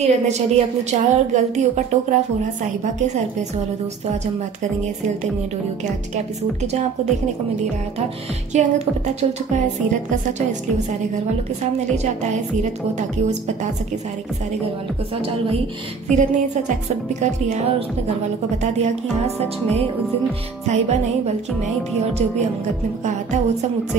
सीरत ने चली अपनी चार गलतियों का टोकरा फोड़ा साहिबा के सर पे सवालो दोस्तों, आज हम बात करेंगे सिलते में डोरियो के। आज के एपिसोड की जहाँ आपको देखने को मिल रहा था कि अंगद को पता चल चुका है सीरत का सच है, इसलिए वो सारे घर वालों के सामने ले जाता है सीरत को, ताकि वो बता सके सारे के सारे घर वालों को सच। और वही सीरत ने ये सच एक्सेप्ट भी कर लिया और उसने घर वालों को बता दिया कि हाँ सच में उस दिन साहिबा नहीं, बल्कि मैं ही थी और जो भी अंगद ने कहा था, वो सब मुझसे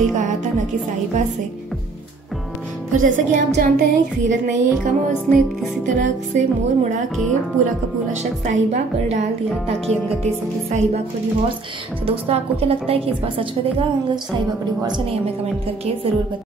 ही कहा था, न कि साहिबा से। और जैसा कि आप जानते हैं सीरत ने ये कम उसने किसी तरह से मोर मुड़ा के पूरा का पूरा शक साहिबा पर डाल दिया, ताकि अंगत दे सके साहिबा को डिवोर्स तो दोस्तों, आपको क्या लगता है कि इस बार सच में देगा अंगद साहिबा को डिवोर्स नहीं हमें कमेंट करके ज़रूर बताए।